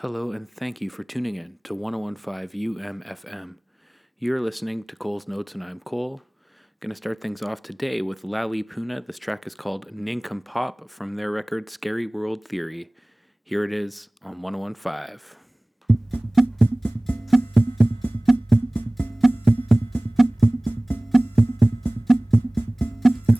Hello, and thank you for tuning in to 1015 UMFM. You're listening to Cole's Notes, and I'm Cole. Gonna start things off today with Lali Puna. This track is called Nincompoop from their record Scary World Theory. Here it is on 1015.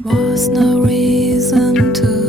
was no reason to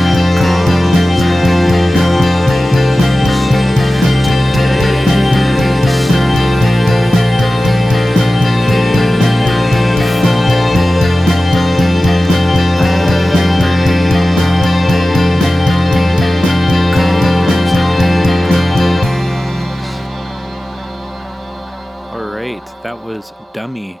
All right, that was Dummy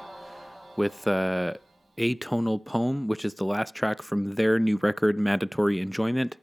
with uh, Atonal Poem, which is the last track from their new record, Mandatory Enjoyment,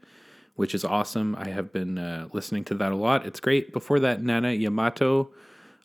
which is awesome. I have been uh, listening to that a lot. It's great. Before that, Nana Yamato,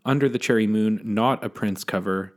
Under the Cherry Moon, not a Prince cover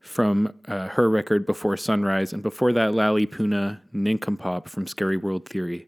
from uh, her record Before Sunrise. And before that, Lali Puna, Nincompoop from Scary World Theory.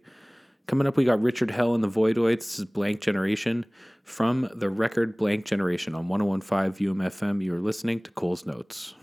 Coming up, we got Richard Hell and the Voidoids. This is Blank Generation from the record Blank Generation on 1015 UMFM. You are listening to Cole's Notes.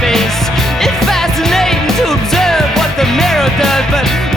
It's fascinating to observe what the mirror does, but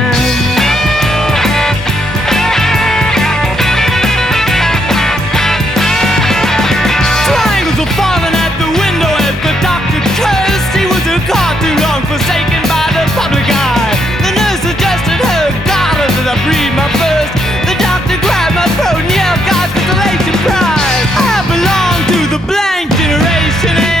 listening.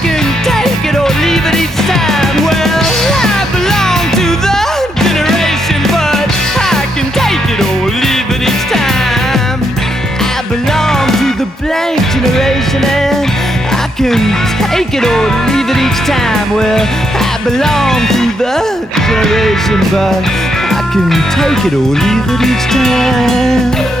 but I can take it or leave it each time.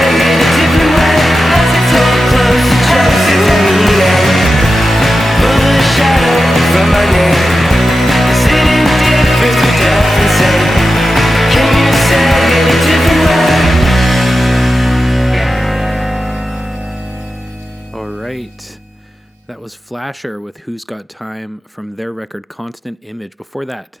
Asher with Who's Got Time from their record Constant Image. Before that,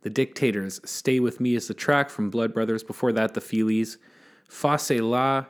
The Dictators, Stay With Me is the track from Blood Brothers. Before that, The Feelies, Fa Cé-La.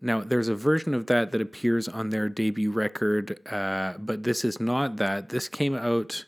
Now, there's a version of that that appears on their debut record, uh, but this is not that. This came out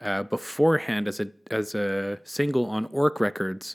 uh, beforehand as a, as a single on Ork Records,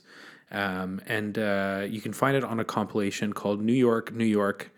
um, and uh, you can find it on a compilation called New York, New York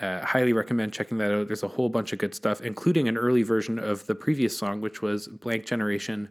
uh, highly recommend checking that out. There's a whole bunch of good stuff, including an early version of the previous song, which was Blank Generation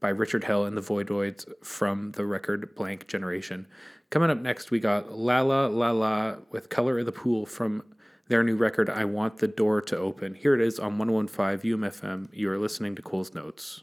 by Richard Hell and the Voidoids from the record Blank Generation. Coming up next, we got La La La La with Color of the Pool from their new record, I Want the Door to Open. Here it is on 115 UMFM. You are listening to Cole's Notes.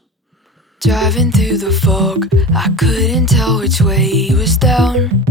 Driving through the fog, I couldn't tell which way was down.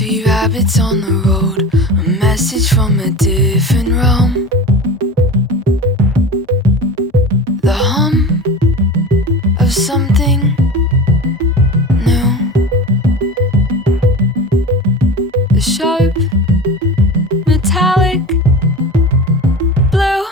Three rabbits on the road, a message from a different realm. The hum of something new. The sharp, metallic blue.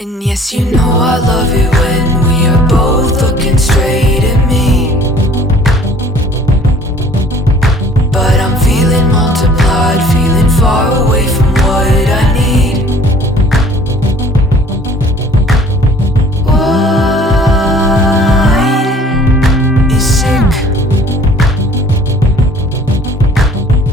And yes, you know I love it when we are both looking straight.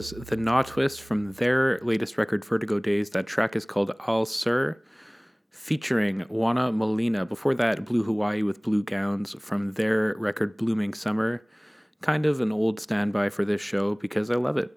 Was the Notwist from their latest record, Vertigo Days. That track is called Al Sur, featuring Juana Molina. Before that, Blue Hawaii with Blue Gowns from their record, Blooming Summer. Kind of an old standby for this show because I love it.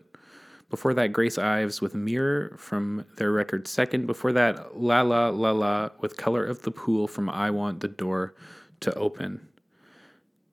Before that, Grace Ives with Mirror from their record Second. Before that, Lala Lala with Color of the Pool from I Want the Door to Open.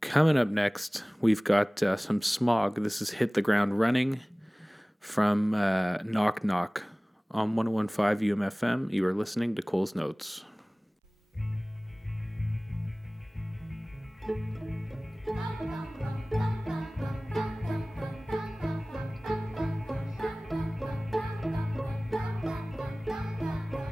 Coming up next, we've got uh, some smog. This is Hit the Ground Running from uh, Knock Knock on 1015 UMFM. You are listening to Cole's Notes.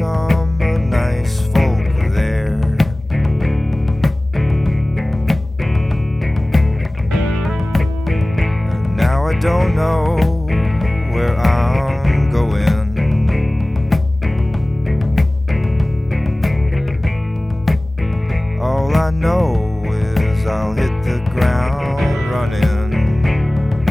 Was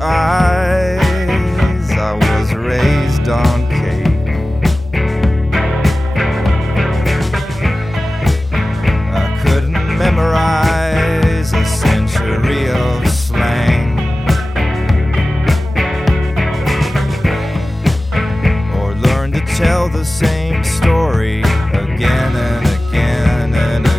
eyes,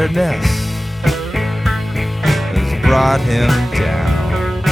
bitterness has brought him down.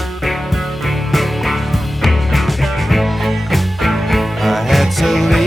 I had to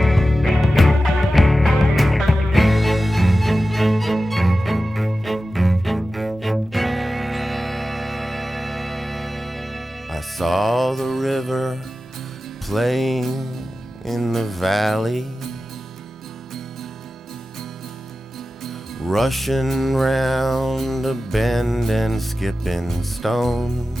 round a bend and skipping stones.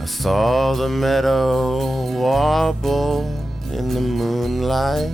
I saw the meadow warble in the moonlight.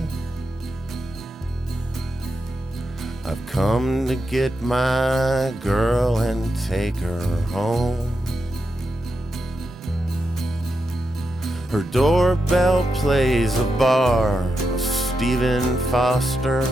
I've come to get my girl and take her home. Her doorbell plays a bar Stephen Foster.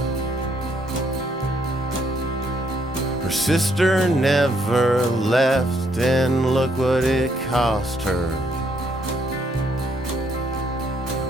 Her sister never left, and look what it cost her.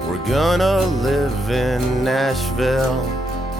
We're gonna live in Nashville,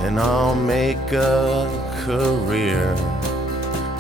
and I'll make a career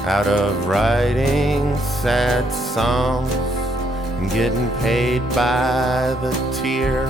out of writing sad songs and getting paid by the tear.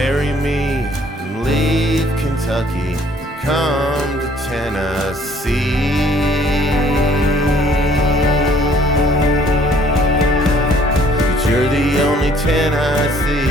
Marry me and leave Kentucky, come to Tennessee. You're the only 10 I see.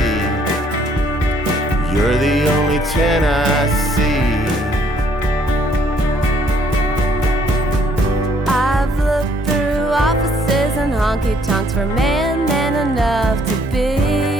You're the only 10 I see. I've looked through offices and honky tonks for man man enough to be.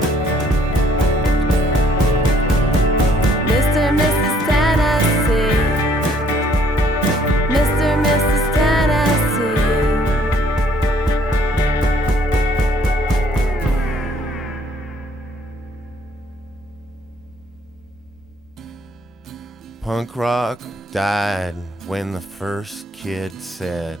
Punk rock died when the first kid said,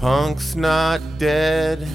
Punk's not dead.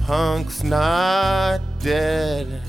Punk's not dead.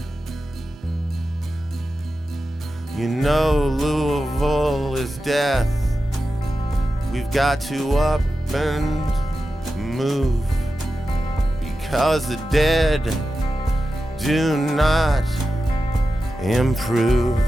You know Louisville is death. We've got to up and move because the dead do not improve.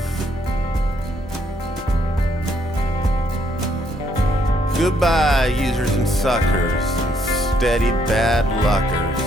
Goodbye, users and suckers and steady bad luckers.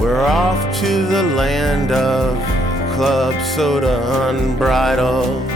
We're off to the land of club soda unbridled.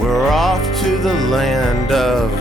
We're off to the land of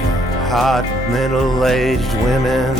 hot middle aged women.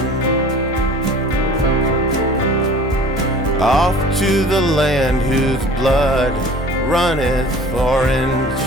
Off to the land whose blood runneth orange.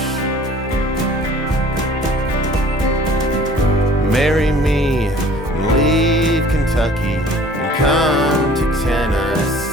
Marry me and leave Kentucky and come to Tennessee.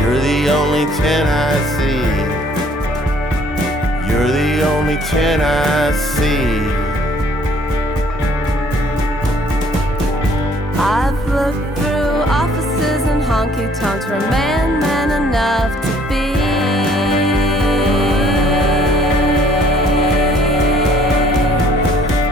You're the only ten I see. You're the only ten I see. I've looked through offices and honky tonks for a man, man enough to be.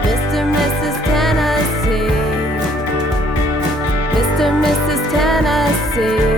Mr. Mrs. Tennessee. Mr. Mrs. Tennessee.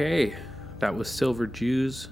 Okay, that was Silver Jews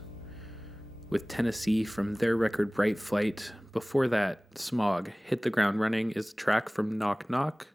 with Tennessee from their record Bright Flight. Before that, Smog Hit the Ground Running is a track from Knock Knock.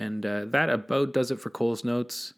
And uh, that about does it for Cole's Notes.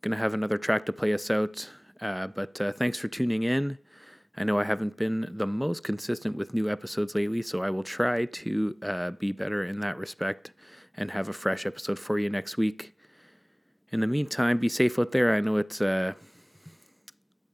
Gonna have another track to play us out. Uh, but uh, thanks for tuning in. I know I haven't been the most consistent with new episodes lately, so I will try to uh, be better in that respect and have a fresh episode for you next week. In the meantime, be safe out there. I know it's uh,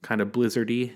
kind of blizzardy.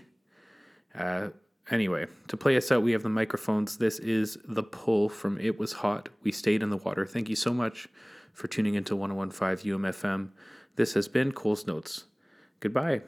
Uh, anyway, to play us out, we have the microphones. This is The Pull from It Was Hot. We Stayed in the Water. Thank you so much for tuning into 1015 UMFM. This has been Cole's Notes. Goodbye.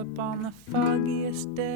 Up on the foggiest day.